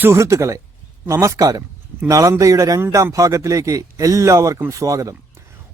സുഹൃത്തുക്കളെ നമസ്കാരം. നളന്തയുടെ രണ്ടാം ഭാഗത്തിലേക്ക് എല്ലാവർക്കും സ്വാഗതം.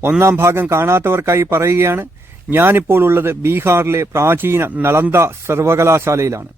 ഒന്നാം ഭാഗം കാണാത്തവർക്കായി പറയുകയാണ് ഞാനിപ്പോൾ ഉള്ളത് ബീഹാറിലെ പ്രാചീന നളന്ത സർവകലാശാലയിലാണ്.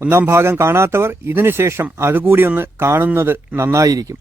ഒന്നാം ഭാഗം കാണാത്തവർ ഇതിനുശേഷം അതുകൂടി ഒന്ന് കാണുന്നത് നന്നായിരിക്കും.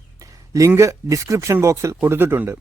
ലിങ്ക് ഡിസ്ക്രിപ്ഷൻ ബോക്സിൽ കൊടുത്തിട്ടുണ്ട്.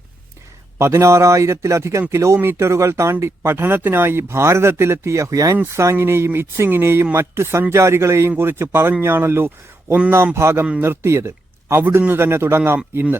പതിനാറായിരത്തിലധികം കിലോമീറ്ററുകൾ താണ്ടി പഠനത്തിനായി ഭാരതത്തിലെത്തിയ ഹുയാൻസാങ്ങിനെയും ഇറ്റ്സിങ്ങിനെയും മറ്റു സഞ്ചാരികളെയും കുറിച്ച് പറഞ്ഞാണല്ലോ ഒന്നാം ഭാഗം നിർത്തിയത്. അവിടുന്ന് തന്നെ തുടങ്ങാം ഇന്ന്.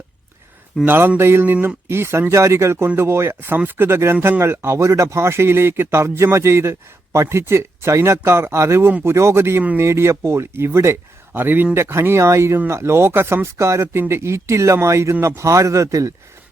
നളന്തയിൽ നിന്നും ഈ സഞ്ചാരികൾ കൊണ്ടുപോയ സംസ്കൃത ഗ്രന്ഥങ്ങൾ അവരുടെ ഭാഷയിലേക്ക് തർജമ ചെയ്ത് പഠിച്ച് ചൈനക്കാർ അറിവും പുരോഗതിയും നേടിയപ്പോൾ ഇവിടെ അറിവിന്റെ ഖനിയായിരുന്ന ലോക സംസ്കാരത്തിന്റെ ഈറ്റില്ലമായിരുന്ന ഭാരതത്തിൽ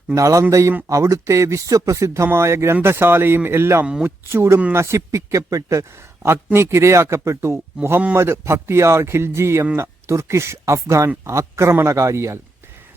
നളന്തയും അവിടുത്തെ വിശ്വപ്രസിദ്ധമായ ഗ്രന്ഥശാലയും എല്ലാം മുച്ചൂടും നശിപ്പിക്കപ്പെട്ട് അഗ്നിക്കിരയാക്കപ്പെട്ടു മുഹമ്മദ് ഭക്തിയാർ ഖിൽജി എന്ന തുർക്കിഷ് അഫ്ഗാൻ ആക്രമണകാരിയാൽ.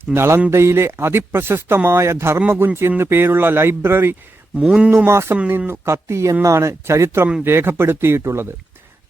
നളന്തയിലെ അതിപ്രശസ്തമായ ധർമ്മകുഞ്ച് എന്നു പേരുള്ള ലൈബ്രറി മൂന്നു മാസം നിന്നു കത്തി എന്നാണ് ചരിത്രം രേഖപ്പെടുത്തിയിട്ടുള്ളത്.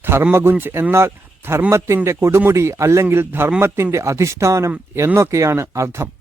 ധർമ്മകുഞ്ച് എന്നാൽ ധർമ്മത്തിന്റെ കൊടുമുടി അല്ലെങ്കിൽ ധർമ്മത്തിന്റെ അധിഷ്ഠാനം എന്നൊക്കെയാണ് അർത്ഥം.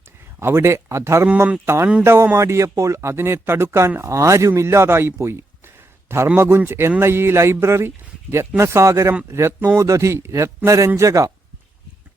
അവിടെ അധർമ്മം താണ്ഡവമാടിയപ്പോൾ അതിനെ തടുക്കാൻ ആരുമില്ലാതായിപ്പോയി ധർമ്മകുഞ്ച് എന്ന ഈ ലൈബ്രറി രത്നസാഗരം രത്നോദധി രത്നരഞ്ജക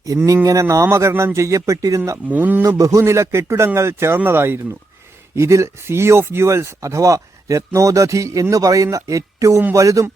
എന്നിങ്ങനെ നാമകരണം ചെയ്യപ്പെട്ടിരുന്ന മൂന്ന് ബഹുനില കെട്ടിടങ്ങൾ ചേർന്നതായിരുന്നു. ഇതിൽ സീ ഓഫ് ജുവൽസ് അഥവാ രത്നോദധി എന്ന് പറയുന്ന ഏറ്റവും വലുതും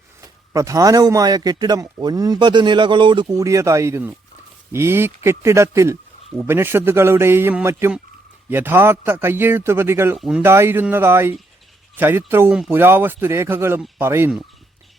പ്രധാനവുമായ കെട്ടിടം ഒൻപത് നിലകളോട് കൂടിയതായിരുന്നു. ഈ കെട്ടിടത്തിൽ ഉപനിഷത്തുകളുടെയും മറ്റും യഥാർത്ഥ കയ്യെഴുത്തുപ്രതികൾ ഉണ്ടായിരുന്നതായി ചരിത്രവും പുരാവസ്തു രേഖകളും പറയുന്നു.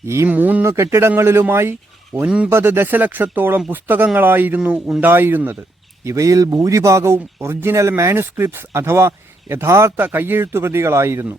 ഈ മൂന്ന് കെട്ടിടങ്ങളിലുമായി ഒൻപത് ദശലക്ഷത്തോളം പുസ്തകങ്ങളായിരുന്നു ഉണ്ടായിരുന്നത്. ഇവയിൽ ഭൂരിഭാഗവും ഒറിജിനൽ മാനുസ്ക്രിപ്റ്റ്സ് അഥവാ യഥാർത്ഥ കയ്യെഴുത്തു പ്രതികളായിരുന്നു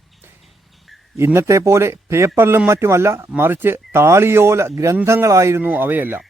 ഇന്നത്തെ പോലെ പേപ്പറിലും മറ്റുമല്ല മറിച്ച് താളിയോല ഗ്രന്ഥങ്ങളായിരുന്നു അവയെല്ലാം.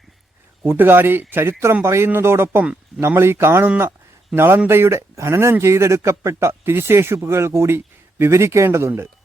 കൂട്ടുകാരെ ചരിത്രം പറയുന്നതോടൊപ്പം നമ്മൾ ഈ കാണുന്ന നളന്തയുടെ ഖനനം ചെയ്തെടുക്കപ്പെട്ട തിരിശേഷിപ്പുകൾ കൂടി വിവരിക്കേണ്ടതുണ്ട്.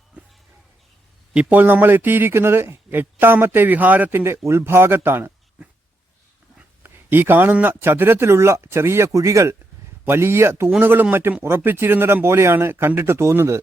ഇപ്പോൾ നമ്മൾ എത്തിയിരിക്കുന്നത് എട്ടാമത്തെ വിഹാരത്തിന്റെ ഉൾഭാഗത്താണ്. ഈ കാണുന്ന ചതുരത്തിലുള്ള ചെറിയ കുഴികൾ വലിയ തൂണുകളും മറ്റും ഉറപ്പിച്ചിരുന്നിടം പോലെയാണ് കണ്ടിട്ട് തോന്നുന്നത്.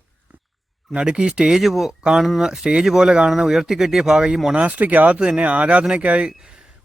നടുക്ക് ഈ സ്റ്റേജ് കാണുന്ന സ്റ്റേജ് പോലെ കാണുന്ന ഉയർത്തിക്കെട്ടിയ ഭാഗം ഈ മൊണാസ്ട്രിക്കകത്ത് തന്നെ ആരാധനയ്ക്കായി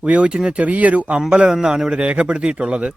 ഉപയോഗിച്ചിരുന്ന ചെറിയൊരു അമ്പലം എന്നാണ് ഇവിടെ രേഖപ്പെടുത്തിയിട്ടുള്ളത്.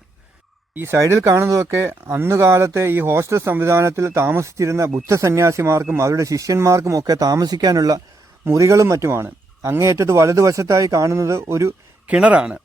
ഈ സൈഡിൽ കാണുന്നതൊക്കെ അന്നുകാലത്തെ ഈ ഹോസ്റ്റൽ സംവിധാനത്തിൽ താമസിച്ചിരുന്ന ബുദ്ധ സന്യാസിമാർക്കും അവരുടെ ശിഷ്യന്മാർക്കും ഒക്കെ താമസിക്കാനുള്ള മുറികളും മറ്റുമാണ്. അങ്ങേയറ്റത്ത് വലതുവശത്തായി കാണുന്നത് ഒരു കിണറാണ്.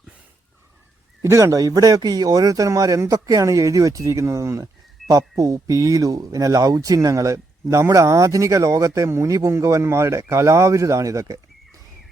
ഇത് കണ്ടോ? ഇവിടെയൊക്കെ ഈ ഓരോരുത്തന്മാർ എന്തൊക്കെയാണ് എഴുതി വച്ചിരിക്കുന്നതെന്ന്? പപ്പു പീലു പിന്നെ ലവ് ചിഹ്നങ്ങൾ നമ്മുടെ ആധുനിക ലോകത്തെ മുനിപുങ്കവന്മാരുടെ കലാവിരുതാണ് ഇതൊക്കെ.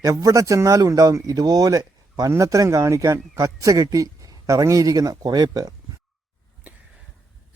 എവിടെ ചെന്നാലും ഉണ്ടാവും ഇതുപോലെ പന്നത്തരം കാണിക്കാൻ കച്ച കെട്ടി ഇറങ്ങിയിരിക്കുന്ന കുറേ പേർ.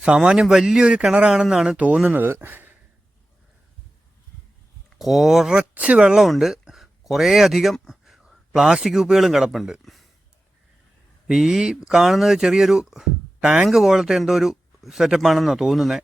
സാമാന്യം വലിയൊരു കിണറാണെന്നാണ് തോന്നുന്നത്. കുറച്ച് വെള്ളമുണ്ട്. കുറേ അധികം പ്ലാസ്റ്റിക് കുപ്പികളും കിടപ്പുണ്ട്. ഈ കാണുന്നത് ചെറിയൊരു ടാങ്ക് പോലത്തെ എന്തോ ഒരു സെറ്റപ്പാണെന്നാണ് തോന്നുന്നത്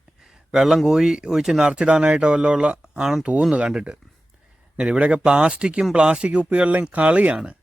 വെള്ളം കോരി ഒഴിച്ച് നിറച്ചിടാനായിട്ടോ വല്ലതുള്ള ആണെന്ന് തോന്നുന്നു കണ്ടിട്ട്. ഇവിടെയൊക്കെ പ്ലാസ്റ്റിക്കും പ്ലാസ്റ്റിക് കുപ്പികളിലെയും കളിയാണ്.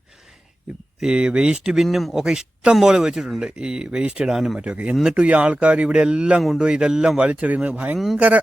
ഈ വേസ്റ്റ് ബിന്നും ഒക്കെ ഇഷ്ടം പോലെ വെച്ചിട്ടുണ്ട്. ഈ വേസ്റ്റ് ഇടാനും മറ്റുമൊക്കെ. എന്നിട്ടും ഈ ആൾക്കാർ ഇവിടെ എല്ലാം കൊണ്ടുപോയി ഇതെല്ലാം വലിച്ചെറിയുന്നത് ഭയങ്കര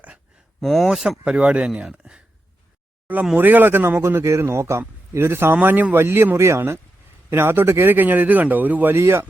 മോശം പരിപാടി തന്നെയാണ്. ഉള്ള മുറികളൊക്കെ നമുക്കൊന്ന് കയറി നോക്കാം. ഇതൊരു സാമാന്യം വലിയ മുറിയാണ്. ഇതിനകത്തോട്ട് കയറി കഴിഞ്ഞാൽ ഇത് കണ്ടോ? ഒരു വലിയ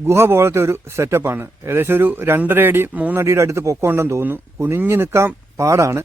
ഗുഹ പോലത്തെ ഒരു സെറ്റപ്പാണ്. ഏകദേശം ഒരു രണ്ടര അടി മൂന്നടിയുടെ അടുത്ത് പൊക്കമുണ്ടെന്ന് തോന്നുന്നു. കുനിഞ്ഞു നിൽക്കാൻ പാടാണ്.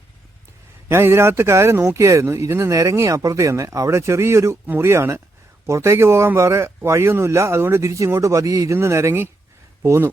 ഞാൻ ഇതിനകത്ത് കയറി നോക്കിയായിരുന്നു. ഇതിന് നിരങ്ങി അപ്പുറത്ത് തന്നെ. അവിടെ ചെറിയൊരു മുറിയാണ്. പുറത്തേക്ക് പോകാൻ വേറെ വഴിയൊന്നുമില്ല. അതുകൊണ്ട് തിരിച്ചിങ്ങോട്ട് പതിയെ ഇരുന്ന് നിരങ്ങി പോന്നു.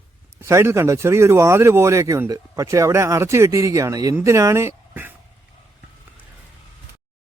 സൈഡിൽ കണ്ട? ചെറിയൊരു വാതിൽ പോലെയൊക്കെ ഉണ്ട്. പക്ഷെ അവിടെ അടച്ചു കെട്ടിയിരിക്കുകയാണ്. എന്തിനാണ്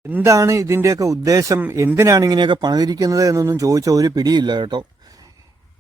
എന്താണ് ഇതിന്റെയൊക്കെ ഉദ്ദേശം? എന്തിനാണ് ഇങ്ങനെയൊക്കെ പണിതിരിക്കുന്നത് എന്നൊന്നും ചോദിച്ച ഒരു പിടിയില്ല കേട്ടോ.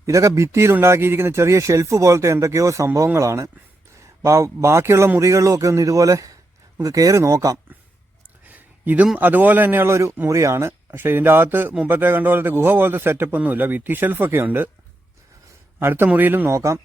ഇതൊക്കെ ഭിത്തിയിൽ ഉണ്ടാക്കിയിരിക്കുന്ന ചെറിയ ഷെൽഫ് പോലത്തെ എന്തൊക്കെയോ സംഭവങ്ങളാണ്. ബാക്കിയുള്ള മുറികളിലും ഒക്കെ ഒന്ന് ഇതുപോലെ നമുക്ക് കയറി നോക്കാം. ഇതും അതുപോലെ തന്നെയുള്ള ഒരു മുറിയാണ്. പക്ഷെ ഇതിന്റെ അകത്ത് മുമ്പത്തെ കണ്ട പോലത്തെ ഗുഹ പോലത്തെ സെറ്റപ്പ് ഒന്നുമില്ല. വിത്തി ഷെൽഫൊക്കെ ഉണ്ട്. അടുത്ത മുറിയിലും നോക്കാം.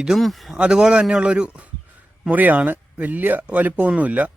ഇതും അതുപോലെ തന്നെയുള്ളൊരു മുറിയാണ്. വലിയ വലിപ്പമൊന്നുമില്ല.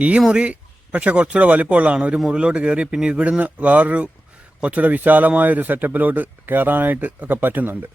ഈ മുറി പക്ഷെ കുറച്ചുകൂടെ വലിപ്പമുള്ളതാണ്. ഒരു മുറിയിലോട്ട് കയറി പിന്നെ ഇവിടുന്ന് വേറൊരു കുറച്ചുകൂടെ വിശാലമായ ഒരു സെറ്റപ്പിലോട്ട് കയറാനായിട്ട് ഒക്കെ പറ്റുന്നുണ്ട്.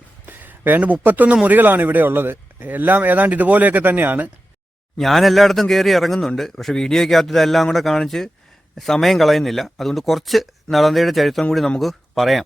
വേണ്ട മുപ്പത്തൊന്ന് മുറികളാണ് ഇവിടെ ഉള്ളത്. എല്ലാം ഏതാണ്ട് ഇതുപോലെയൊക്കെ തന്നെയാണ്. ഞാൻ എല്ലായിടത്തും കയറി ഇറങ്ങുന്നുണ്ട്. പക്ഷെ വീഡിയോയ്ക്കകത്ത് ഇതെല്ലാം കൂടെ കാണിച്ച് സമയം കളയുന്നില്ല. അതുകൊണ്ട് കുറച്ച് നളന്തയുടെ ചരിത്രം കൂടി നമുക്ക് പറയാം.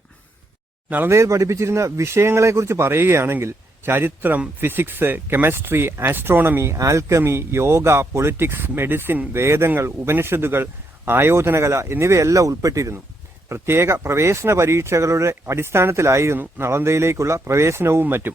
നളന്തയിൽ പഠിപ്പിച്ചിരുന്ന വിഷയങ്ങളെക്കുറിച്ച് പറയുകയാണെങ്കിൽ ചരിത്രം physics chemistry astronomy alchemy yoga politics medicine വേദങ്ങൾ ഉപനിഷത്തുകൾ ആയോധനകല എന്നിവയെല്ലാം ഉൾപ്പെട്ടിരുന്നു. പ്രത്യേക പ്രവേശന പരീക്ഷകളുടെ അടിസ്ഥാനത്തിലായിരുന്നു നളന്ദയിലേക്കുള്ള പ്രവേശനവും മറ്റും.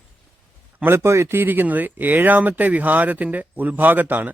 നമ്മളിപ്പോൾ എത്തിയിരിക്കുന്നത് ഏഴാമത്തെ വിഹാരത്തിന്റെ ഉൾഭാഗത്താണ്.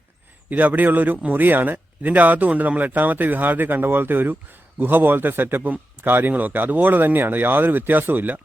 ഇത് അവിടെയുള്ളൊരു മുറിയാണ്. ഇതിന്റെ അകത്തുകൊണ്ട് നമ്മൾ എട്ടാമത്തെ വിഹാരത്തിൽ കണ്ട പോലത്തെ ഒരു ഗുഹ പോലത്തെ സെറ്റപ്പും കാര്യങ്ങളൊക്കെ. അതുപോലെ തന്നെയാണ് യാതൊരു വ്യത്യാസവും ഇല്ല.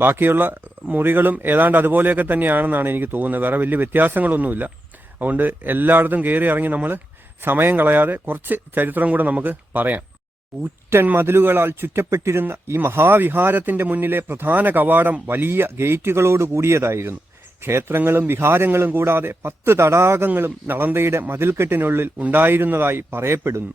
ബാക്കിയുള്ള മുറികളും ഏതാണ്ട് അതുപോലെയൊക്കെ തന്നെയാണെന്നാണ് എനിക്ക് തോന്നുന്നത്. വേറെ വലിയ വ്യത്യാസങ്ങളൊന്നുമില്ല. അതുകൊണ്ട് എല്ലായിടത്തും കയറി ഇറങ്ങി നമ്മൾ സമയം കളയാതെ കുറച്ച് ചരിത്രം കൂടെ നമുക്ക് പറയാം. ഊറ്റൻ മതിലുകളാൽ ചുറ്റപ്പെട്ടിരുന്ന ഈ മഹാവിഹാരത്തിന്റെ മുന്നിലെ പ്രധാന കവാടം വലിയ ഗേറ്റുകളോട് കൂടിയതായിരുന്നു. ക്ഷേത്രങ്ങളും വിഹാരങ്ങളും കൂടാതെ പത്ത് തടാകങ്ങളും നളന്തയുടെ മതിൽക്കെട്ടിനുള്ളിൽ ഉണ്ടായിരുന്നതായി പറയപ്പെടുന്നു.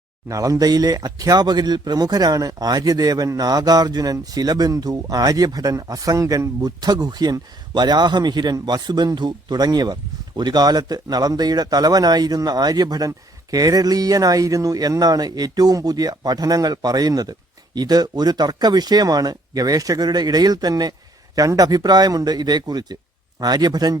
നളന്തയിലെ അധ്യാപകരിൽ പ്രമുഖരാണ് ആര്യദേവൻ നാഗാർജുനൻ ശിലബന്ധു ആര്യഭടൻ അസംഗൻ ബുദ്ധഗുഹ്യൻ വരാഹമിഹിരൻ വസുബന്ധു തുടങ്ങിയവർ. ഒരു കാലത്ത് നളന്തയുടെ തലവനായിരുന്ന ആര്യഭടൻ കേരളീയനായിരുന്നു എന്നാണ് ഏറ്റവും പുതിയ പഠനങ്ങൾ പറയുന്നത്. ഇത് ഒരു തർക്ക വിഷയമാണ് ഗവേഷകരുടെ ഇടയിൽ തന്നെ രണ്ടഭിപ്രായമുണ്ട് ഇതേക്കുറിച്ച്. ആര്യഭടൻ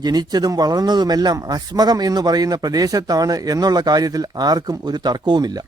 ജനിച്ചതും വളർന്നതുമെല്ലാം അസ്മകം എന്ന് പറയുന്ന പ്രദേശത്താണ് എന്നുള്ള കാര്യത്തിൽ ആർക്കും ഒരു തർക്കവുമില്ല.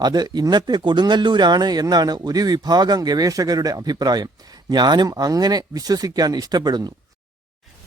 അത് ഇന്നത്തെ കൊടുങ്ങല്ലൂരാണ് എന്നാണ് ഒരു വിഭാഗം ഗവേഷകരുടെ അഭിപ്രായം. ഞാനും അങ്ങനെ വിശ്വസിക്കാൻ ഇഷ്ടപ്പെടുന്നു.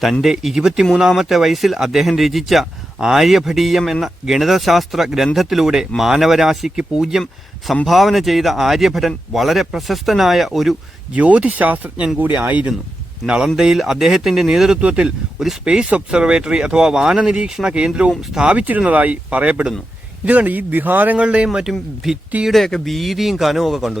തന്റെ ഇരുപത്തിമൂന്നാമത്തെ വയസ്സിൽ അദ്ദേഹം രചിച്ച ആര്യഭടീയം എന്ന ഗണിതശാസ്ത്ര ഗ്രന്ഥത്തിലൂടെ മാനവരാശിക്ക് പൂജ്യം സംഭാവന ചെയ്ത ആര്യഭടൻ വളരെ പ്രശസ്തനായ ഒരു ജ്യോതിശാസ്ത്രജ്ഞൻ കൂടി ആയിരുന്നു. നളന്തയിൽ അദ്ദേഹത്തിന്റെ നേതൃത്വത്തിൽ ഒരു സ്പേസ് ഒബ്സർവേറ്ററി അഥവാ വാനനിരീക്ഷണ കേന്ദ്രവും സ്ഥാപിച്ചിരുന്നതായി പറയപ്പെടുന്നു. ഇത് കണ്ട് ഈ വിഹാരങ്ങളുടെയും മറ്റും ഭിത്തിയുടെയൊക്കെ വീതിയും കനവും ഒക്കെ കണ്ടു.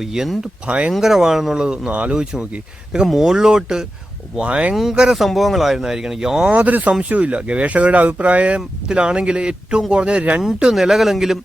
എന്ത് ഭയങ്കരമാണെന്നുള്ളത് ഒന്ന് ആലോചിച്ച് നോക്കി. ഇതൊക്കെ മുകളിലോട്ട് ഭയങ്കര സംഭവങ്ങളായിരുന്നായിരിക്കണം. യാതൊരു സംശയവും ഗവേഷകരുടെ അഭിപ്രായത്തിലാണെങ്കിൽ ഏറ്റവും കുറഞ്ഞ രണ്ട് നിലകളെങ്കിലും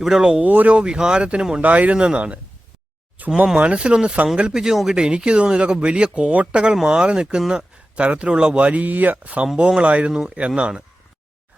ഇവിടെയുള്ള ഓരോ വിഹാരത്തിനും ഉണ്ടായിരുന്നെന്നാണ്. ചുമ്മാ മനസ്സിലൊന്ന് സങ്കല്പിച്ച് നോക്കിയിട്ട് എനിക്ക് തോന്നുന്നു ഇതൊക്കെ വലിയ കോട്ടകൾ മാറി നിൽക്കുന്ന തരത്തിലുള്ള വലിയ സംഭവങ്ങളായിരുന്നു എന്നാണ്.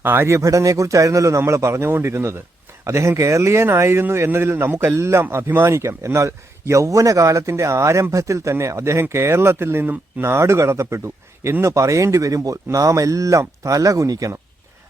ആര്യഭടനെക്കുറിച്ചായിരുന്നല്ലോ നമ്മൾ പറഞ്ഞുകൊണ്ടിരുന്നത്. അദ്ദേഹം കേരളീയനായിരുന്നു എന്നതിൽ നമുക്കെല്ലാം അഭിമാനിക്കാം. എന്നാൽ യൗവനകാലത്തിന്റെ ആരംഭത്തിൽ തന്നെ അദ്ദേഹം കേരളത്തിൽ നിന്നും നാടുകടത്തപ്പെട്ടു എന്ന് പറയേണ്ടി വരുമ്പോൾ നാം എല്ലാം തലകുനിക്കണം.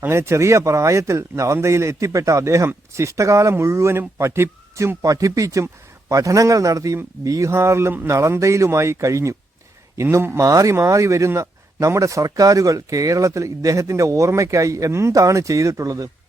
അങ്ങനെ ചെറിയ പ്രായത്തിൽ നാന്തയിൽ എത്തിപ്പെട്ട അദ്ദേഹം ശിഷ്ടകാലം മുഴുവനും പഠിച്ചും പഠിപ്പിച്ചും പഠനങ്ങൾ നടത്തിയും ബീഹാറിലും നളന്തയിലുമായി കഴിഞ്ഞു. ഇന്നും മാറി മാറി വരുന്ന നമ്മുടെ സർക്കാരുകൾ കേരളത്തിൽ ഇദ്ദേഹത്തിന്റെ ഓർമ്മയ്ക്കായി എന്താണ് ചെയ്തിട്ടുള്ളത്?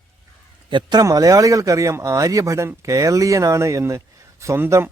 എത്ര മലയാളികൾക്കറിയാം ആര്യഭടൻ കേരളീയനാണ് എന്ന്? സ്വന്തം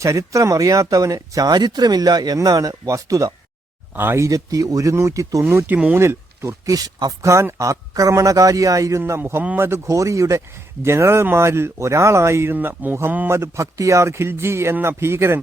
ചരിത്രമറിയാത്തവന് ചാരിത്രമില്ല എന്നാണ് വസ്തുത. ആയിരത്തി ഒരുന്നൂറ്റി തൊണ്ണൂറ്റി മൂന്നിൽ തുർക്കിഷ് അഫ്ഗാൻ ആക്രമണകാരിയായിരുന്ന മുഹമ്മദ് ഘോറിയുടെ ജനറൽമാരിൽ ഒരാളായിരുന്ന മുഹമ്മദ് ഭക്തിയാർ ഖിൽജി എന്ന ഭീകരൻ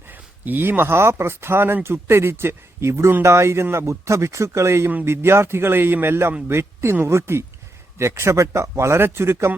ഈ മഹാപ്രസ്ഥാനം ചുട്ടരിച്ച് ഇവിടുണ്ടായിരുന്ന ബുദ്ധഭിക്ഷുക്കളെയും വിദ്യാർത്ഥികളെയും എല്ലാം വെട്ടി നുറുക്കി രക്ഷപ്പെട്ട വളരെ ചുരുക്കം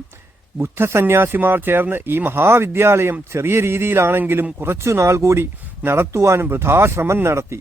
ബുദ്ധസന്യാസിമാർ ചേർന്ന് ഈ മഹാവിദ്യാലയം ചെറിയ രീതിയിലാണെങ്കിലും കുറച്ചു നാൾ കൂടി നടത്തുവാൻ വൃഥാശ്രമം നടത്തി.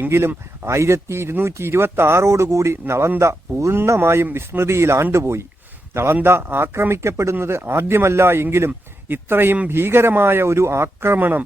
എങ്കിലും ആയിരത്തി ഇരുന്നൂറ്റി ഇരുപത്തി ആറോടുകൂടി നളന്ത പൂർണമായും വിസ്മൃതിയിലാണ്ടുപോയി. നളന്ത ആക്രമിക്കപ്പെടുന്നത് ആദ്യമല്ല എങ്കിലും ഇത്രയും ഭീകരമായ ഒരു ആക്രമണം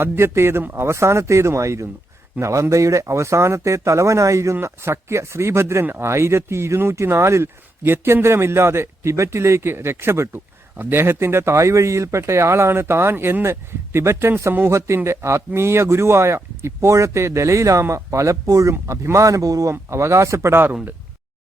ആദ്യത്തേതും അവസാനത്തേതുമായിരുന്നു. നളന്തയുടെ അവസാനത്തെ തലവനായിരുന്ന ശക്യ ശ്രീഭദ്രൻ ആയിരത്തി ഇരുന്നൂറ്റി നാലിൽ ഗത്യന്തരമില്ലാതെ ടിബറ്റിലേക്ക് രക്ഷപ്പെട്ടു. അദ്ദേഹത്തിന്റെ തായ്വഴിയിൽപ്പെട്ടയാളാണ് താൻ എന്ന് ടിബറ്റൻ സമൂഹത്തിന്റെ ആത്മീയ ഗുരുവായ ഇപ്പോഴത്തെ ദലൈലാമ പലപ്പോഴും അഭിമാനപൂർവം അവകാശപ്പെടാറുണ്ട്.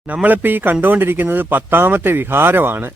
നമ്മളിപ്പോൾ ഈ കണ്ടുകൊണ്ടിരിക്കുന്നത് പത്താമത്തെ വിഹാരമാണ്.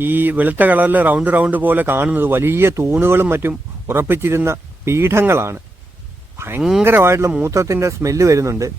ഈ വെളുത്ത കളറിൽ റൗണ്ട് റൗണ്ട് പോലെ കാണുന്നത് വലിയ തൂണുകളും മറ്റും ഉറപ്പിച്ചിരുന്ന പീഠങ്ങളാണ്. ഭയങ്കരമായിട്ടുള്ള മൂത്രത്തിന്റെ സ്മെല്ല് വരുന്നുണ്ട്.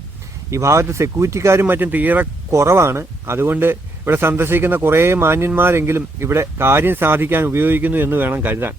ഈ ഭാഗത്ത് സെക്യൂരിറ്റിക്കാരും മറ്റും തീരെ കുറവാണ്. അതുകൊണ്ട് ഇവിടെ സന്ദർശിക്കുന്ന കുറേ മാന്യന്മാരെങ്കിലും ഇവിടെ കാര്യം സാധിക്കാൻ ഉപയോഗിക്കുന്നു എന്ന് വേണം കരുതാൻ.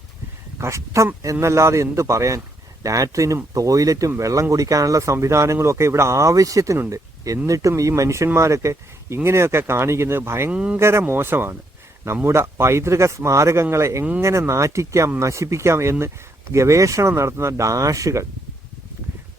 കഷ്ടം എന്നല്ലാതെ എന്ത് പറയാൻ? ലാട്രിനും ടോയ്ലറ്റും വെള്ളം കുടിക്കാനുള്ള സംവിധാനങ്ങളും ഒക്കെ ഇവിടെ ആവശ്യത്തിനുണ്ട്. എന്നിട്ടും ഈ മനുഷ്യന്മാരൊക്കെ ഇങ്ങനെയൊക്കെ കാണിക്കുന്നത് ഭയങ്കര മോശമാണ്. നമ്മുടെ പൈതൃക സ്മാരകങ്ങളെ എങ്ങനെ നാറ്റിക്കാം നശിപ്പിക്കാം എന്ന് ഗവേഷണം നടത്തുന്ന ഡാഷുകൾ.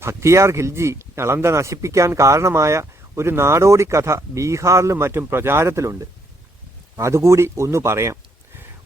ഭക്തിയാർ ഖിൽജി നളന്ദ നശിപ്പിക്കാൻ കാരണമായ ഒരു നാടോടി കഥ ബീഹാറിലും മറ്റും പ്രചാരത്തിലുണ്ട്. അതുകൂടി ഒന്ന് പറയാം.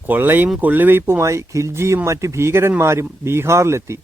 കൊള്ളയും കൊള്ളിവയ്പുമായി ഖിൽജിയും മറ്റ് ഭീകരന്മാരും ബീഹാറിലെത്തി.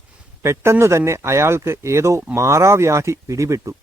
പെട്ടെന്നു തന്നെ അയാൾക്ക് ഏതോ മാറാവ്യാധി പിടിപെട്ടു.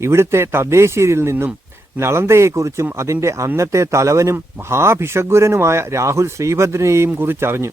ഇവിടുത്തെ തദ്ദേശീയരിൽ നിന്നും നളന്തയെക്കുറിച്ചും അതിന്റെ അന്നത്തെ തലവനും മഹാഭിഷഗ്വരനുമായ രാഹുൽ ശ്രീഭദ്രനെയും കുറിച്ചറിഞ്ഞു.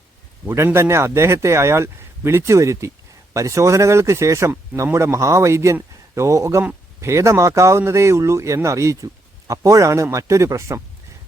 ഉടൻ തന്നെ അദ്ദേഹത്തെ അയാൾ വിളിച്ചു വരുത്തി പരിശോധനകൾക്ക് ശേഷം നമ്മുടെ മഹാവൈദ്യൻ രോഗം ഭേദമാക്കാവുന്നതേയുള്ളൂ എന്നറിയിച്ചു. അപ്പോഴാണ് മറ്റൊരു പ്രശ്നം.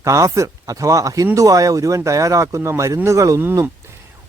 കാഫിർ അഥവാ അഹിന്ദുവായ ഒരുവൻ തയ്യാറാക്കുന്ന മരുന്നുകളൊന്നും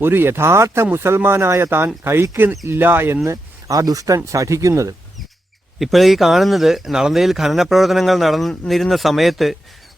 ഒരു യഥാർത്ഥ മുസൽമാനായ താൻ കഴിക്കില്ല എന്ന് ആ ദുഷ്ടൻ ശഠിക്കുന്നത്. ഇപ്പോഴീ കാണുന്നത് നളന്തയിൽ ഖനന പ്രവർത്തനങ്ങൾ നടന്നിരുന്ന സമയത്ത്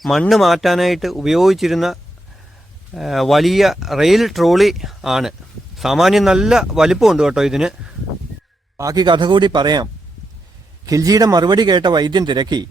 മണ്ണ് മാറ്റാനായിട്ട് ഉപയോഗിച്ചിരുന്ന വലിയ റെയിൽ ട്രോളി ആണ്. സാമാന്യം നല്ല വലിപ്പമുണ്ട് കേട്ടോ ഇതിന്. ബാക്കി കഥ കൂടി പറയാം. ഖിൽജിയുടെ മറുപടി കേട്ട വൈദ്യൻ തിരക്കി.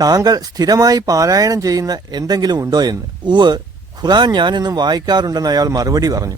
താങ്കൾ സ്ഥിരമായി പാരായണം ചെയ്യുന്ന എന്തെങ്കിലും ഉണ്ടോ എന്ന്. ഉവ് ഖുറാൻ ഞാനെന്നും വായിക്കാറുണ്ടെന്ന് അയാൾ മറുപടി പറഞ്ഞു.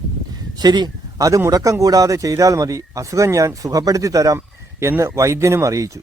ശരി അത് മുടക്കം കൂടാതെ ചെയ്താൽ മതി. അസുഖം ഞാൻ സുഖപ്പെടുത്തി തരാം എന്ന് വൈദ്യനും അറിയിച്ചു.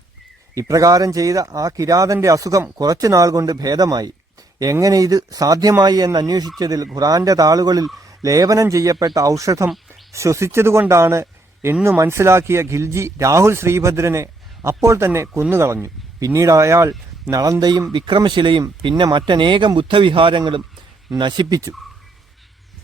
ഇപ്രകാരം ചെയ്ത ആ കിരാതന്റെ അസുഖം കുറച്ചു നാൾ കൊണ്ട് ഭേദമായി. എങ്ങനെ ഇത് സാധ്യമായി എന്ന് അന്വേഷിച്ചതിൽ ഖുറാന്റെ താളുകളിൽ ലേപനം ചെയ്യപ്പെട്ട ഔഷധം ശ്വസിച്ചതുകൊണ്ടാണ് എന്ന് മനസ്സിലാക്കിയ ഖിൽജി രാഹുൽ ശ്രീഭദ്രനെ അപ്പോൾ തന്നെ കൊന്നുകളഞ്ഞു. പിന്നീട് അയാൾ നളന്തയും വിക്രമശിലയും പിന്നെ മറ്റനേകം ബുദ്ധവിഹാരങ്ങളും നശിപ്പിച്ചു.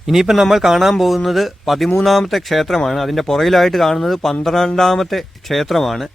ഇനിയിപ്പം നമ്മൾ കാണാൻ പോകുന്നത് പതിമൂന്നാമത്തെ ക്ഷേത്രമാണ്. അതിന്റെ പുറകിലായിട്ട് കാണുന്നത് പന്ത്രണ്ടാമത്തെ ക്ഷേത്രമാണ്.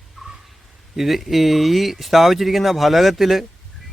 ഇത് ഈ സ്ഥാപിച്ചിരിക്കുന്ന ഫലകത്തിൽ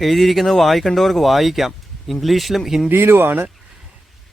എഴുതിയിരിക്കുന്നത് വായിക്കേണ്ടവർക്ക് വായിക്കാം. ഇംഗ്ലീഷിലും ഹിന്ദിയിലുമാണ്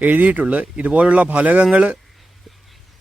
എഴുതിയിട്ടുള്ളത്. ഇതുപോലുള്ള ഫലകങ്ങൾ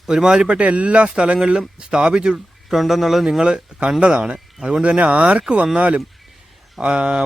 ഒരുമാതിരിപ്പെട്ട എല്ലാ സ്ഥലങ്ങളിലും സ്ഥാപിച്ചിട്ടുണ്ടെന്നുള്ളത് നിങ്ങൾ കണ്ടതാണ്. അതുകൊണ്ട് തന്നെ ആർക്ക് വന്നാലും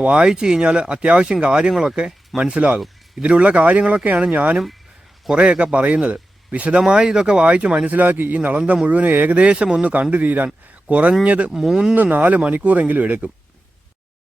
വായിച്ചു കഴിഞ്ഞാൽ അത്യാവശ്യം കാര്യങ്ങളൊക്കെ മനസ്സിലാകും. ഇതിലുള്ള കാര്യങ്ങളൊക്കെയാണ് ഞാനും കുറേയൊക്കെ പറയുന്നത്. വിശദമായി ഇതൊക്കെ വായിച്ച് മനസ്സിലാക്കി ഈ നളന്ത മുഴുവനും ഏകദേശം ഒന്ന് കണ്ടു തീരാൻ കുറഞ്ഞത് മൂന്ന് നാല് മണിക്കൂറെങ്കിലും എടുക്കും.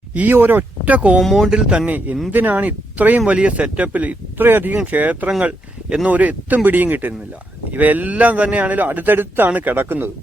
ഈ ഒരൊറ്റ കോമ്പൗണ്ടിൽ തന്നെ എന്തിനാണ് ഇത്രയും വലിയ സെറ്റപ്പിൽ ഇത്രയധികം ക്ഷേത്രങ്ങൾ എന്നൊരു എത്തും പിടിയും കിട്ടുന്നില്ല. ഇവയെല്ലാം തന്നെയാണെങ്കിലും അടുത്തടുത്താണ് കിടക്കുന്നത്.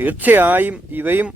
തീർച്ചയായും ഇവയും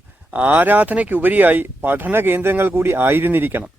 ആരാധനയ്ക്കുപരിയായി പഠന കേന്ദ്രങ്ങൾ കൂടി ആയിരുന്നിരിക്കണം.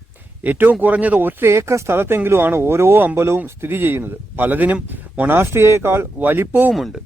ഏറ്റവും കുറഞ്ഞത് ഒരു ഏക്കർ സ്ഥലത്തെങ്കിലുമാണ് ഓരോ അമ്പലവും സ്ഥിതി ചെയ്യുന്നത്. പലതിനും മൊണാസ്ട്രിയേക്കാൾ വലിപ്പവുമുണ്ട്.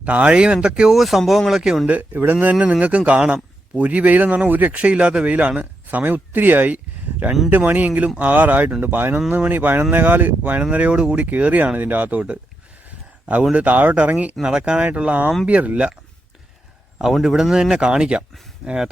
താഴെയും എന്തൊക്കെയോ സംഭവങ്ങളൊക്കെ ഉണ്ട്. ഇവിടെ നിന്ന് തന്നെ നിങ്ങൾക്കും കാണാം. പൊരി വെയിലെന്ന് പറഞ്ഞാൽ ഒരു രക്ഷയില്ലാത്ത വെയിലാണ്. സമയം ഒത്തിരിയായി. രണ്ട് മണിയെങ്കിലും ആറായിട്ടുണ്ട്. പതിനൊന്ന് മണി പതിനൊന്നേകാൽ പതിനൊന്നരയോട് കൂടി കയറിയാണ് ഇതിന്റെ അകത്തോട്ട്. അതുകൊണ്ട് താഴോട്ട് ഇറങ്ങി നടക്കാനായിട്ടുള്ള ആംബിയർ ഇല്ല. അതുകൊണ്ട് ഇവിടെ നിന്ന് തന്നെ കാണിക്കാം.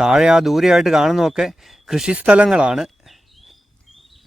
താഴെ ആ ദൂരെയായിട്ട് കാണുന്നതൊക്കെ കൃഷിസ്ഥലങ്ങളാണ്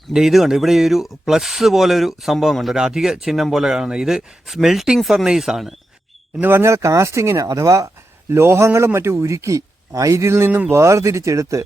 ഇത് കണ്ടു? ഇവിടെ ഒരു പ്ലസ് പോലെ ഒരു സംഭവം കണ്ടു? ഒരു അധിക ചിഹ്നം പോലെ കാണുന്നത്. ഇത് സ്മെൽറ്റിംഗ് ഫർണൈസാണ് ആണ്. എന്ന് പറഞ്ഞാൽ കാസ്റ്റിങ്ങിന് അഥവാ ലോഹങ്ങളും മറ്റും ഉരുക്കി അയിരിൽ നിന്നും വേർതിരിച്ചെടുത്ത്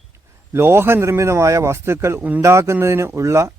ലോഹനിർമ്മിതമായ വസ്തുക്കൾ ഉണ്ടാക്കുന്നതിന് ഉള്ള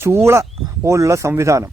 ചൂള പോലുള്ള സംവിധാനം.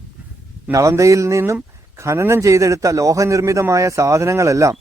നളന്തയിൽ നിന്നും ഖനനം ചെയ്തെടുത്ത ലോഹനിർമ്മിതമായ സാധനങ്ങളെല്ലാം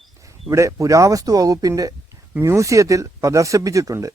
ഇവിടെ പുരാവസ്തു വകുപ്പിന്റെ മ്യൂസിയത്തിൽ പ്രദർശിപ്പിച്ചിട്ടുണ്ട്.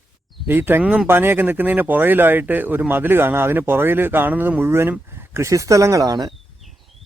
ഈ തെങ്ങും പനയൊക്കെ നിൽക്കുന്നതിന് പുറകിലായിട്ട് ഒരു മതിൽ കാണാം. അതിന് പുറകിൽ കാണുന്നത് മുഴുവനും കൃഷിസ്ഥലങ്ങളാണ്.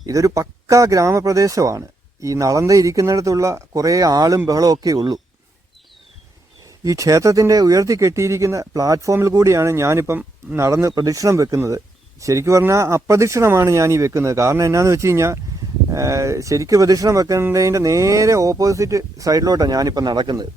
ഇതൊരു പക്കാ ഗ്രാമപ്രദേശമാണ്. ഈ നളന്ത ഇരിക്കുന്നിടത്തുള്ള കുറേ ആളും ബഹളമൊക്കെ ഉള്ളൂ. ഈ ക്ഷേത്രത്തിന്റെ ഉയർത്തി കെട്ടിയിരിക്കുന്ന പ്ലാറ്റ്ഫോമിൽ കൂടിയാണ് ഞാനിപ്പം നടന്ന് പ്രദക്ഷിണം വെക്കുന്നത്. ശരിക്കും പറഞ്ഞാൽ അപ്രദക്ഷിണമാണ് ഞാൻ ഈ വെക്കുന്നത്. കാരണം എന്നാന്ന് വെച്ച് കഴിഞ്ഞാൽ ശരിക്കും പ്രദക്ഷിണം വെക്കുന്നതിന്റെ നേരെ ഓപ്പോസിറ്റ് സൈഡിലോട്ടാണ് ഞാനിപ്പം നടക്കുന്നത്.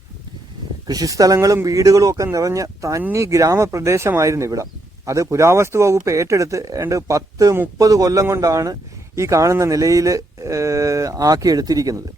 കൃഷിസ്ഥലങ്ങളും വീടുകളും ഒക്കെ നിറഞ്ഞ തന്നി ഗ്രാമപ്രദേശമായിരുന്നു ഇവിടെ. അത് പുരാവസ്തു വകുപ്പ് ഏറ്റെടുത്ത് ഏണ്ട് പത്ത് മുപ്പത് കൊല്ലം കൊണ്ടാണ് ഈ കാണുന്ന നിലയിൽ ആക്കിയെടുത്തിരിക്കുന്നത്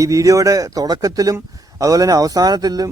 ഈ വീഡിയോയുടെ തുടക്കത്തിലും അതുപോലെ തന്നെ അവസാനത്തിലും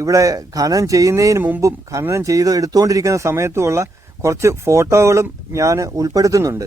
ഇവിടെ ഖനനം ചെയ്യുന്നതിന് മുമ്പും ഖനനം ചെയ്ത് എടുത്തുകൊണ്ടിരിക്കുന്ന സമയത്തുമുള്ള കുറച്ച് ഫോട്ടോകളും ഞാൻ ഉൾപ്പെടുത്തുന്നുണ്ട്.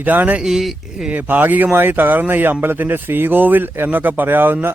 ഇതാണ് ഈ ഭാഗികമായി തകർന്ന ഈ അമ്പലത്തിന്റെ ശ്രീകോവിൽ എന്നൊക്കെ പറയാവുന്ന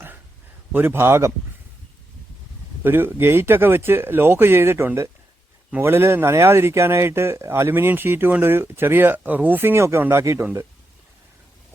ഒരു ഭാഗം. ഒരു ഗേറ്റ് ഒക്കെ വെച്ച് ലോക്ക് ചെയ്തിട്ടുണ്ട്. മുകളിൽ നനയാതിരിക്കാനായിട്ട് അലുമിനിയം ഷീറ്റ് കൊണ്ട് ഒരു ചെറിയ റൂഫിംഗ് ഒക്കെ ഉണ്ടാക്കിയിട്ടുണ്ട്.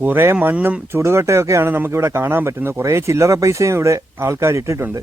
കുറേ മണ്ണും ചുടുകട്ടയൊക്കെയാണ് നമുക്കിവിടെ കാണാൻ പറ്റുന്നത്. കുറേ ചില്ലറ പൈസയും ഇവിടെ ആൾക്കാർ ഇട്ടിട്ടുണ്ട്.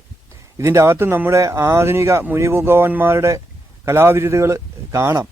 ഇതിന്റെ അകത്ത് നമ്മുടെ ആധുനിക മുനിഭഗവാന്മാരുടെ കലാവിരുതുകൾ കാണാം.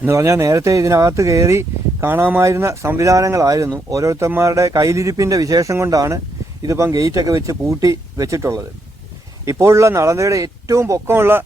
എന്ന് പറഞ്ഞാൽ നേരത്തെ ഇതിനകത്ത് കയറി കാണാമായിരുന്ന സംവിധാനങ്ങളായിരുന്നു. ഓരോരുത്തന്മാരുടെ കയ്യിലിരിപ്പിന്റെ വിശേഷം കൊണ്ടാണ് ഇതിപ്പം ഗേറ്റൊക്കെ വെച്ച് പൂട്ടി വെച്ചിട്ടുള്ളത്. ഇപ്പോഴുള്ള നളന്തയുടെ ഏറ്റവും പൊക്കമുള്ള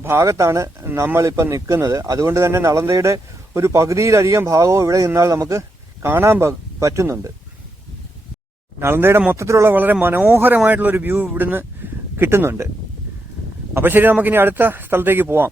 ഭാഗത്താണ് നമ്മളിപ്പം നിൽക്കുന്നത്. അതുകൊണ്ട് തന്നെ നളന്തയുടെ ഒരു പകുതിയിലധികം ഭാഗവും ഇവിടെ നിന്നാൽ നമുക്ക് കാണാൻ പറ്റുന്നുണ്ട്. നളന്തയുടെ മൊത്തത്തിലുള്ള വളരെ മനോഹരമായിട്ടുള്ള ഒരു വ്യൂ ഇവിടുന്ന് കിട്ടുന്നുണ്ട്. അപ്പൊ ശരി നമുക്കിനി അടുത്ത സ്ഥലത്തേക്ക് പോവാം.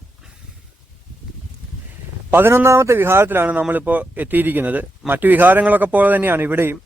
പതിനൊന്നാമത്തെ വിഹാരത്തിലാണ് നമ്മളിപ്പോൾ എത്തിയിരിക്കുന്നത്. മറ്റു വിഹാരങ്ങളൊക്കെ പോലെ തന്നെയാണ് ഇവിടെയും.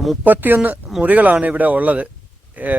മുപ്പത്തിയൊന്ന് മുറികളാണ് ഇവിടെ ഉള്ളത്.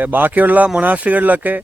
ബാക്കിയുള്ള മൊണാസ്ട്രികളിലൊക്കെ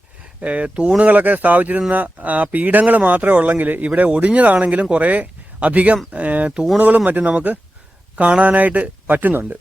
തൂണുകളൊക്കെ സ്ഥാപിച്ചിരുന്ന പീഠങ്ങൾ മാത്രമേ ഉള്ളെങ്കിൽ ഇവിടെ ഒടിഞ്ഞതാണെങ്കിലും കുറേ അധികം തൂണുകളും മറ്റും നമുക്ക് കാണാനായിട്ട് പറ്റുന്നുണ്ട്.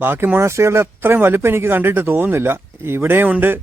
ബാക്കി മൊണാസ്ട്രികളുടെ അത്രയും വലുപ്പം എനിക്ക് കണ്ടിട്ട് തോന്നുന്നില്ല. ഇവിടെയും ഉണ്ട്.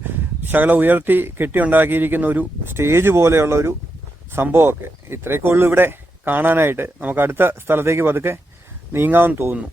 ശകല ഉയർത്തി കെട്ടിയുണ്ടാക്കിയിരിക്കുന്ന ഒരു സ്റ്റേജ് പോലെയുള്ള ഒരു സംഭവമൊക്കെ. ഇത്രയൊക്കെ ഉള്ളു ഇവിടെ കാണാനായിട്ട്. നമുക്ക് അടുത്ത സ്ഥലത്തേക്ക് പതുക്കെ നീങ്ങാമെന്ന് തോന്നുന്നു.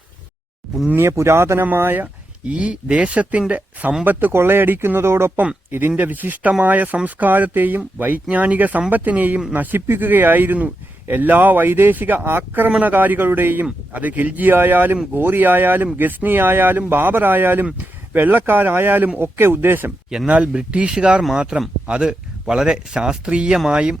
പുണ്യ പുരാതനമായ ഈ ദേശത്തിന്റെ സമ്പത്ത് കൊള്ളയടിക്കുന്നതോടൊപ്പം ഇതിന്റെ വിശിഷ്ടമായ സംസ്കാരത്തെയും വൈജ്ഞാനിക സമ്പത്തിനെയും നശിപ്പിക്കുകയായിരുന്നു എല്ലാ വൈദേശിക ആക്രമണകാരികളുടെയും അത് ഖിൽജിയായാലും ഗോറിയായാലും ഗസ്നിയായാലും ബാബറായാലും വെള്ളക്കാരായാലും ഒക്കെ ഉദ്ദേശം. എന്നാൽ ബ്രിട്ടീഷുകാർ മാത്രം അത് വളരെ ശാസ്ത്രീയമായും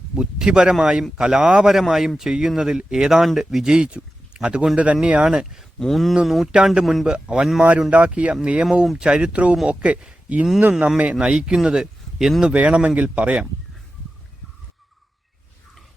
ബുദ്ധിപരമായും കലാപരമായും ചെയ്യുന്നതിൽ ഏതാണ്ട് വിജയിച്ചു. അതുകൊണ്ട് തന്നെയാണ് മൂന്ന് നൂറ്റാണ്ട് മുൻപ് അവന്മാരുണ്ടാക്കിയ നിയമവും ചരിത്രവും ഒക്കെ ഇന്നും നമ്മെ നയിക്കുന്നത് എന്ന് വേണമെങ്കിൽ പറയാം.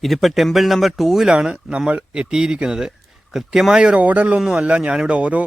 ഇതിപ്പോൾ ടെമ്പിൾ നമ്പർ ടൂവിലാണ് നമ്മൾ എത്തിയിരിക്കുന്നത്. കൃത്യമായ ഒരു ഓർഡറിലൊന്നും അല്ല ഞാനിവിടെ ഓരോ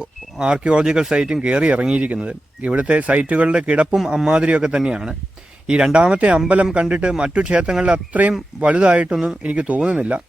ആർക്കിയോളജിക്കൽ സൈറ്റും കയറി ഇറങ്ങിയിരിക്കുന്നത്. ഇവിടുത്തെ സൈറ്റുകളുടെ കിടപ്പും അമ്മാതിരിയൊക്കെ തന്നെയാണ്. ഈ രണ്ടാമത്തെ അമ്പലം കണ്ടിട്ട് മറ്റു ക്ഷേത്രങ്ങളിൽ അത്രയും വലുതായിട്ടൊന്നും എനിക്ക് തോന്നുന്നില്ല.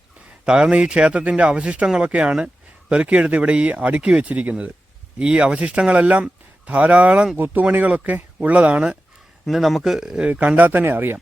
തകർന്ന ഈ ക്ഷേത്രത്തിന്റെ അവശിഷ്ടങ്ങളൊക്കെയാണ് പെറുക്കിയെടുത്ത് ഇവിടെ ഈ അടുക്കി വെച്ചിരിക്കുന്നത്. ഈ അവശിഷ്ടങ്ങളെല്ലാം ധാരാളം കുത്തുപണികളൊക്കെ ഉള്ളതാണ് എന്ന് നമുക്ക് കണ്ടാൽ തന്നെ അറിയാം.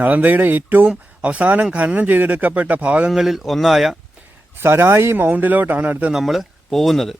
നളന്തയുടെ ഏറ്റവും അവസാനം ഖനനം ചെയ്തെടുക്കപ്പെട്ട ഭാഗങ്ങളിൽ ഒന്നായ സരായി മൗണ്ടിലോട്ടാണ് അടുത്ത് നമ്മൾ പോകുന്നത്.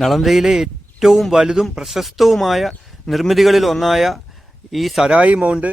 നളന്ദയിലെ ഏറ്റവും വലുതും പ്രശസ്തവുമായ നിർമ്മിതികളിൽ ഒന്നായ ഈ സരായി മൗണ്ട്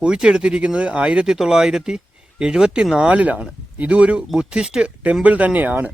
കുഴിച്ചെടുത്തിരിക്കുന്നത് ആയിരത്തി തൊള്ളായിരത്തി എഴുപത്തിനാലിലാണ് ഇതും ഒരു ബുദ്ധിസ്റ്റ് ടെമ്പിൾ തന്നെയാണ്.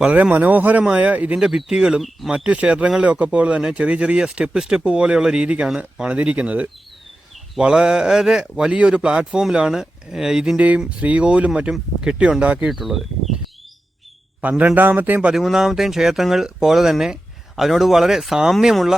വളരെ മനോഹരമായ ഇതിന്റെ ഭിത്തികളും മറ്റു ക്ഷേത്രങ്ങളിലെ ഒക്കെ പോലെ തന്നെ ചെറിയ ചെറിയ സ്റ്റെപ്പ് സ്റ്റെപ്പ് പോലെയുള്ള രീതിക്കാണ് പണിതിരിക്കുന്നത്. വളരെ വലിയൊരു പ്ലാറ്റ്ഫോമിലാണ് ഇതിന്റെയും ശ്രീകോവിലും മറ്റും കെട്ടിയുണ്ടാക്കിയിട്ടുള്ളത്. പന്ത്രണ്ടാമത്തെയും പതിമൂന്നാമത്തെയും ക്ഷേത്രങ്ങൾ പോലെ തന്നെ അതിനോട് വളരെ സാമ്യമുള്ള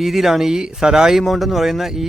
രീതിയിലാണ് ഈ സരായി മൗണ്ട് എന്ന് പറയുന്ന ഈ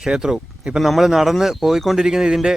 ക്ഷേത്രവും. ഇപ്പം നമ്മൾ നടന്ന് പോയിക്കൊണ്ടിരിക്കുന്ന ഇതിന്റെ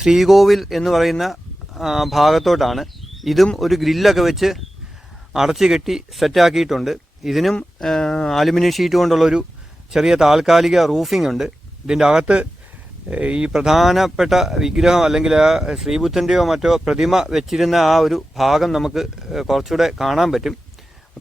ശ്രീകോവിൽ എന്ന് പറയുന്ന ഭാഗത്തോട്ടാണ്. ഇതും ഒരു ഗ്രില്ലൊക്കെ വെച്ച് അടച്ചു കെട്ടി സെറ്റാക്കിയിട്ടുണ്ട്. ഇതിനും അലുമിനിയം ഷീറ്റ് കൊണ്ടുള്ളൊരു ചെറിയ താൽക്കാലിക റൂഫിംഗ് ഉണ്ട്. ഇതിന്റെ അകത്ത് ഈ പ്രധാനപ്പെട്ട വിഗ്രഹം അല്ലെങ്കിൽ ആ ശ്രീബുദ്ധന്റെയോ മറ്റോ പ്രതിമ വെച്ചിരുന്ന ആ ഒരു ഭാഗം നമുക്ക് കുറച്ചുകൂടെ കാണാൻ പറ്റും.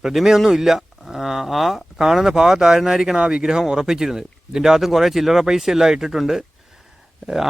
പ്രതിമയൊന്നും ഇല്ല. ആ, ആ കാണുന്ന ഭാഗത്തായിരുന്നായിരിക്കണം ആ വിഗ്രഹം ഉറപ്പിച്ചിരുന്നത്. ഇതിന്റെ അകത്തും കുറേ ചില്ലറ പൈസ എല്ലാം ഇട്ടിട്ടുണ്ട്.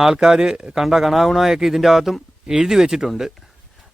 ആൾക്കാർ കണ്ട കണാകുണായൊക്കെ ഇതിന്റെ അകത്തും എഴുതി വെച്ചിട്ടുണ്ട്.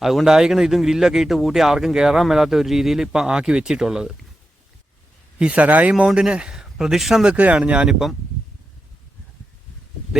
അതുകൊണ്ടായിരിക്കണം ഇതും ഗ്രില്ലൊക്കെ ഇട്ട് കൂട്ടി ആർക്കും കയറാൻ മേലാത്ത ഒരു രീതിയിൽ ഇപ്പം ആക്കി വെച്ചിട്ടുള്ളത്. ഈ സരായി മൗണ്ടിന് പ്രദക്ഷിണം വെക്കുകയാണ് ഞാനിപ്പം.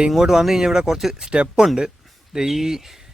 ഇങ്ങോട്ട് വന്നു കഴിഞ്ഞാൽ ഇവിടെ കുറച്ച് സ്റ്റെപ്പുണ്ട്. ഈ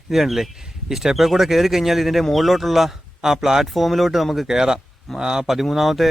ഇത് കണ്ടില്ലേ? ഈ സ്റ്റെപ്പിൽ കൂടെ കയറി കഴിഞ്ഞാൽ ഇതിന്റെ മുകളിലോട്ടുള്ള ആ പ്ലാറ്റ്ഫോമിലോട്ട് നമുക്ക് കയറാം ആ പതിമൂന്നാമത്തെ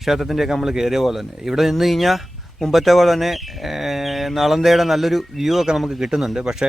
ക്ഷേത്രത്തിന്റെയൊക്കെ നമ്മൾ കയറിയ പോലെ തന്നെ. ഇവിടെ നിന്ന് കഴിഞ്ഞാൽ മുമ്പത്തെ പോലെ തന്നെ നളന്തയുടെ നല്ലൊരു വ്യൂ ഒക്കെ നമുക്ക് കിട്ടുന്നുണ്ട്. പക്ഷേ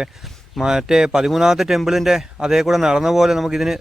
മറ്റേ പതിമൂന്നാമത്തെ ടെമ്പിളിന്റെ അതേ കൂടെ നടന്ന പോലെ നമുക്കിതിന്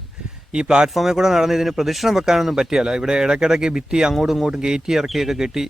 ഈ പ്ലാറ്റ്ഫോമിൽ കൂടെ നടന്ന് ഇതിന് പ്രദക്ഷിണം വെക്കാനൊന്നും പറ്റിയല്ല. ഇവിടെ ഇടയ്ക്കിടയ്ക്ക് ഭിത്തി അങ്ങോട്ടും ഇങ്ങോട്ടും കയറ്റി ഇറക്കിയൊക്കെ കെട്ടി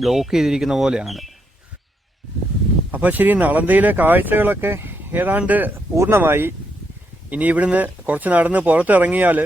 ബ്ലോക്ക് ചെയ്തിരിക്കുന്ന പോലെയാണ്. അപ്പോൾ ശരി നളന്തയിലെ കാഴ്ചകളൊക്കെ ഏതാണ്ട് പൂർണമായി. ഇനി ഇവിടുന്ന് കുറച്ച് നടന്ന് പുറത്തിറങ്ങിയാൽ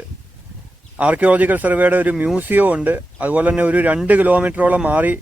ആർക്കിയോളജിക്കൽ സർവേയുടെ ഒരു മ്യൂസിയവും ഉണ്ട്. അതുപോലെ തന്നെ ഒരു രണ്ട് കിലോമീറ്ററോളം മാറി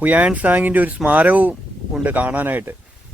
ഹുയാൻ സാങ്ങിന്റെ ഒരു സ്മാരകവും ഉണ്ട് കാണാനായിട്ട്.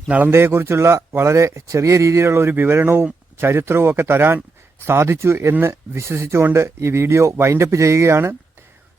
നളന്തയെക്കുറിച്ചുള്ള വളരെ ചെറിയ രീതിയിലുള്ള ഒരു വിവരണവും ചരിത്രവും ഒക്കെ തരാൻ സാധിച്ചു എന്ന് വിശ്വസിച്ചുകൊണ്ട് ഈ വീഡിയോ വൈൻഡപ്പ് ചെയ്യുകയാണ്.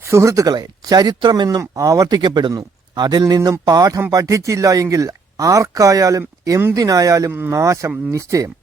സുഹൃത്തുക്കളെ ചരിത്രമെന്നും ആവർത്തിക്കപ്പെടുന്നു. അതിൽ നിന്നും പാഠം പഠിച്ചില്ല എങ്കിൽ ആർക്കായാലും എന്തിനായാലും നാശം നിശ്ചയം.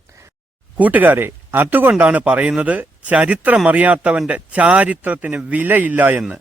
കൂട്ടുകാരെ അതുകൊണ്ടാണ് പറയുന്നത് ചരിത്രമറിയാത്തവന്റെ ചാരിത്രത്തിന് വിലയില്ല എന്ന്.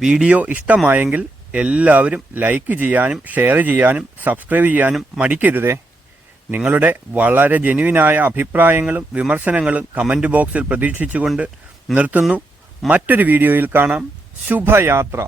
വീഡിയോ ഇഷ്ടമായെങ്കിൽ എല്ലാവരും ലൈക്ക് ചെയ്യാനും ഷെയർ ചെയ്യാനും സബ്സ്ക്രൈബ് ചെയ്യാനും മടിക്കരുതേ. നിങ്ങളുടെ വളരെ ജെനുവിനായ അഭിപ്രായങ്ങളും വിമർശനങ്ങളും കമന്റ് ബോക്സിൽ പ്രതീക്ഷിച്ചുകൊണ്ട് നിർത്തുന്നു. മറ്റൊരു വീഡിയോയിൽ കാണാം. ശുഭയാത്ര.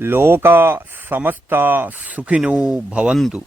ലോക സമസ്ത സുഖിനോ ഭവന്തു.